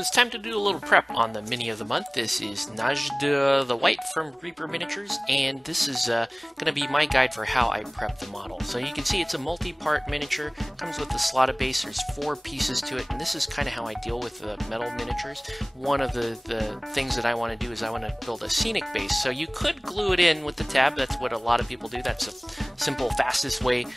So it's time to do a little prep on the mini of the month. This is Nazhda the White from Reaper Miniatures, and this is uh, going to be my guide for how I prep the model. So you can see it's a multi-part miniature, comes with a slotted base, there's four pieces to it, and this is kind of how I deal with the metal miniatures. One of the, the things that I want to do is I want to build a scenic base. So you could glue it in with the tab, that's what a lot of people do, that's a simple, fastest way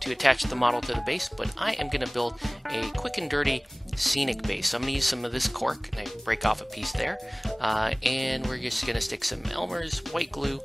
to attach the model to the base, but I am going to build a quick and dirty scenic base. So I'm going to use some of this cork, and I break off a piece there, uh, and we're just going to stick some Elmer's white glue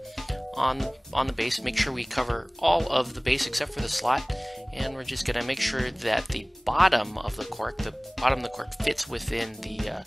on, on the base, make sure we cover all of the base except for the slot, and we're just going to make sure that the bottom of the cork, the bottom of the cork fits within the uh,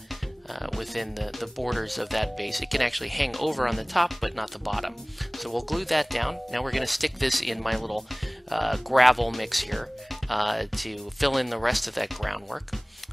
uh, within the, the borders of that base. It can actually hang over on the top, but not the bottom. So we'll glue that down. Now we're going to stick this in my little uh, gravel mix here uh, to fill in the rest of that groundwork.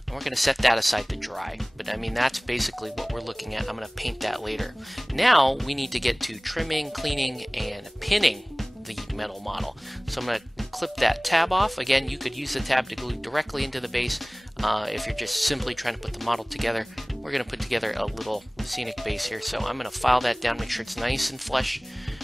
And we're going to set that aside to dry. But I mean, that's basically what we're looking at. I'm going to paint that later. Now we need to get to trimming, cleaning, and pinning the metal model. So I'm going to clip that tab off. Again, you could use the tab to glue directly into the base uh, if you're just simply trying to put the model together. We're going to put together a little scenic base here. So I'm going to file that down, make sure it's nice and flush.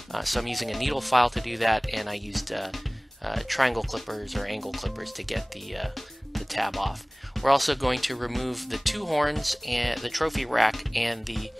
Uh, so I'm using a needle file to do that, and I used uh, uh triangle clippers or angle clippers to get the, uh, the tab off. We're also going to remove the two horns and the trophy rack and the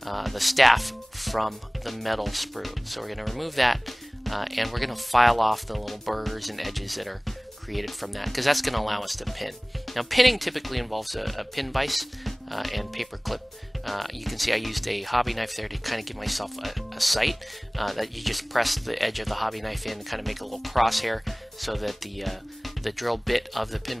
uh, the staff from the metal sprue. So we're going to remove that uh, and we're going to file off the little burrs and edges that are created from that because that's going to allow us to pin. Now pinning typically involves a, a pin vise uh, and paper clip. Uh, you can see I used a hobby knife there to kind of give myself a, a sight uh, that you just press the edge of the hobby knife in and kind of make a little crosshair so that the uh, the drill bit of the pin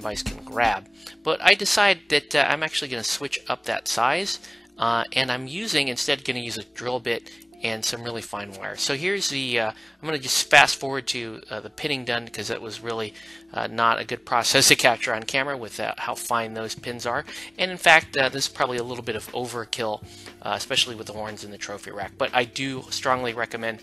vise can grab. But I decide that uh, I'm actually going to switch up that size uh, and I'm using instead going to use a drill bit and some really fine wire. So here's the, uh, I'm going to just fast forward to uh, the pinning done because that was really uh, not a good process to capture on camera with uh, how fine those pins are. And in fact, uh, this is probably a little bit of overkill, uh, especially with the horns in the trophy rack. But I do strongly recommend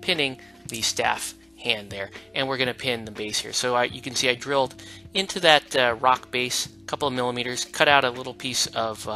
pinning the staff hand there. And we're going to pin the base here. So I, you can see I drilled into that rock base a couple of millimeters, cut out a little piece of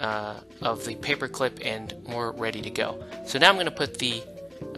uh, of the paper clip and we're ready to go. So now I'm going to put the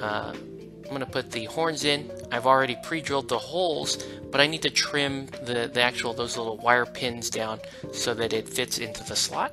uh, I'm going to put the horns in. I've already pre-drilled the holes, but I need to trim the, the actual those little wire pins down so that it fits into the slot.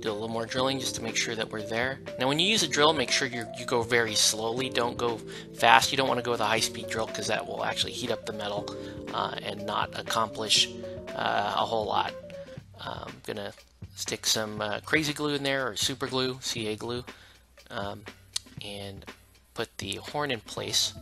Do a little more drilling just to make sure that we're there. Now when you use a drill, make sure you you go very slowly. Don't go fast. You don't want to go with a high-speed drill because that will actually heat up the metal uh, and not accomplish uh, a whole lot. I'm going to stick some uh, crazy glue in there or super glue, CA glue, um, and put the horn in place.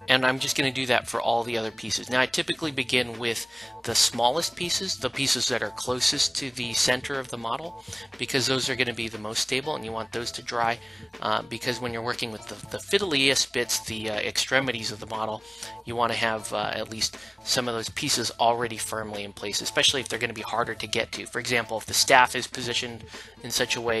And I'm just going to do that for all the other pieces. Now I typically begin with the smallest pieces, the pieces that are closest to the center of the model, because those are going to be the most stable and you want those to dry. Uh, because when you're working with the, the fiddliest bits, the uh, extremities of the model, you want to have uh, at least some of those pieces already firmly in place, especially if they're going to be harder to get to. For example, if the staff is positioned in such a way,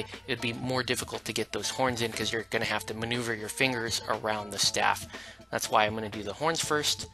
it would be more difficult to get those horns in because you're going to have to maneuver your fingers around the staff. That's why I'm going to do the horns first,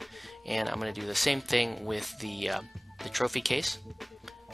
and I'm going to do the same thing with the, uh, the trophy case.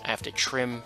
I have to trim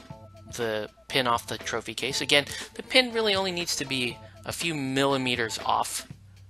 the pin off the trophy case. Again, the pin really only needs to be a few millimeters off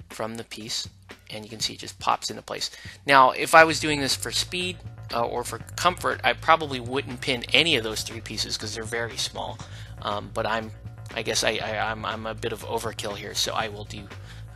from the piece and you can see it just pops into place. Now if I was doing this for speed uh, or for comfort I probably wouldn't pin any of those three pieces because they're very small um, but I'm I guess I, I, am I'm, I'm a bit of overkill here so I will do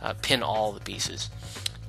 uh, pin all the pieces.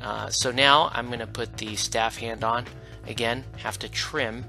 Uh, so now I'm going to put the staff hand on again have to trim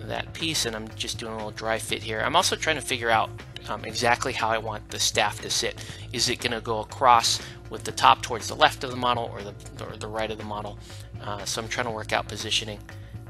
that piece and I'm just doing a little dry fit here. I'm also trying to figure out um, exactly how I want the staff to sit. Is it going to go across with the top towards the left of the model or the, or the right of the model? Uh, so I'm trying to work out positioning.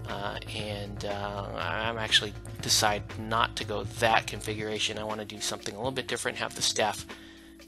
Uh, and uh, I'm actually decide not to go that configuration. I want to do something a little bit different, have the staff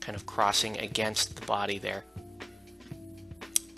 kind of crossing against the body there.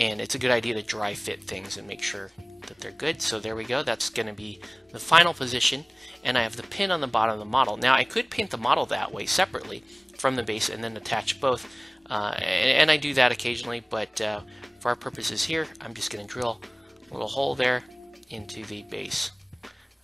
And it's a good idea to dry fit things and make sure that they're good. So there we go. That's going to be the final position. And I have the pin on the bottom of the model. Now I could paint the model that way separately from the base and then attach both. Uh, and, and, I do that occasionally, but uh, for our purposes here, I'm just going to drill a little hole there into the base.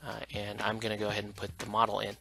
Uh, and I'm going to go ahead and put the model in.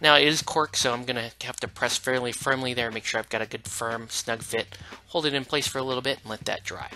Now it is cork, so I'm going to have to press fairly firmly there, make sure I've got a good firm, snug fit. Hold it in place for a little bit and let that dry.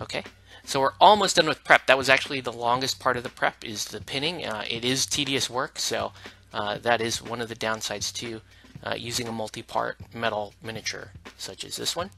Okay, so we're almost done with prep. That was actually the longest part of the prep is the pinning. Uh, it is tedious work, so uh, that is one of the downsides to uh, using a multi-part metal miniature such as this one.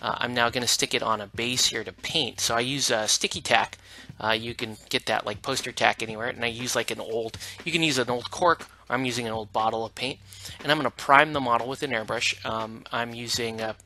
Uh, I'm now going to stick it on a base here to paint. So I use uh, sticky tack. Uh, you can get that like poster tack anywhere. And I use like an old, you can use an old cork, or I'm using an old bottle of paint. And I'm going to prime the model with an airbrush. Um, I'm using a,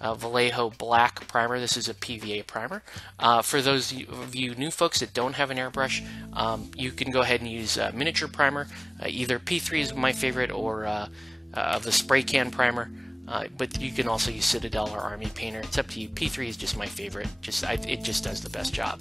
a, Vallejo black primer. This is a PVA primer. Uh, for those of you new folks that don't have an airbrush, um, you can go ahead and use a miniature primer. Uh, either P3 is my favorite or uh, of the spray can primer. Uh, but you can also use Citadel or Army Painter. It's up to you. P3 is just my favorite. Just I, It just does the best job.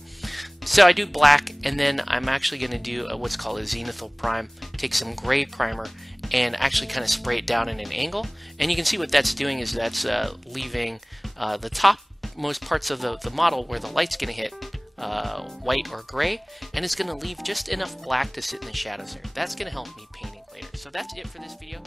So I do black, and then I'm actually going to do a, what's called a zenithal prime. Take some gray primer and actually kind of spray it down in an angle. And you can see what that's doing is that's uh, leaving uh, the top most parts of the, the model where the light's going to hit uh, white or gray, and it's going to leave just enough black to sit in the shadows there. That's going to help me painting later. So that's it for this video.